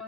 You,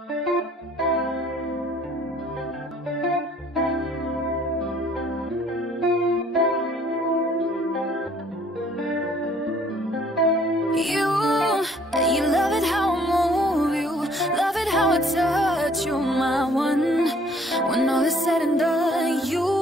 you love it how I move you Love it how I touch you, my one. When all is said and done, you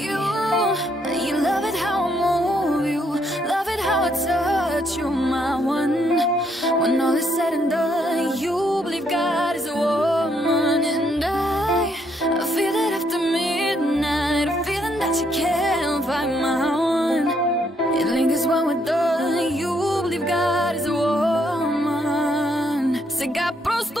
Сега просто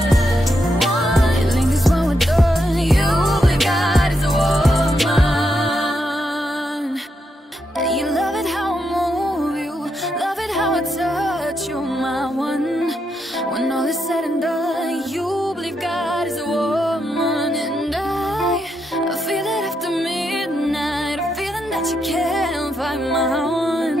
When all is said and done, you believe God is a woman And I, I feel it after midnight A feeling that you can't find my own.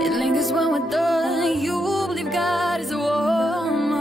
It lingers when we're done You believe God is a woman.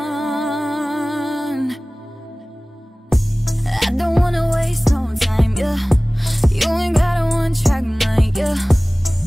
I don't wanna waste no time, yeah. You ain't got a one-track mind, yeah.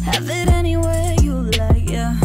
Have it anywhere you like, yeah.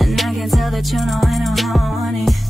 And I can tell that you know I know how I want it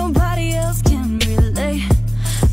nobody else can relate.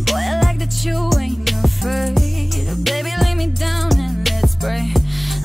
Boy, I like that you ain't afraid. Baby, lay me down and let's pray.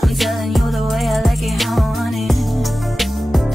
I'm telling you the way I like it, how I want it.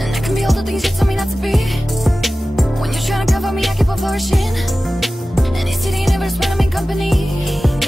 And I can be all the things you tell me not to be. When you're trying to cover me, I keep on flourishing. And it's hitting never when I'm in company.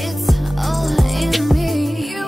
It's all in me. You,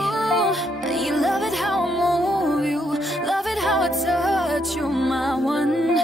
you love it how I move you. Love it how I touch you, my one.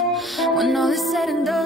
When all is said and done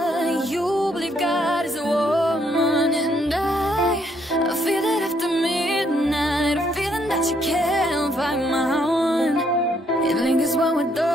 fingers when we're done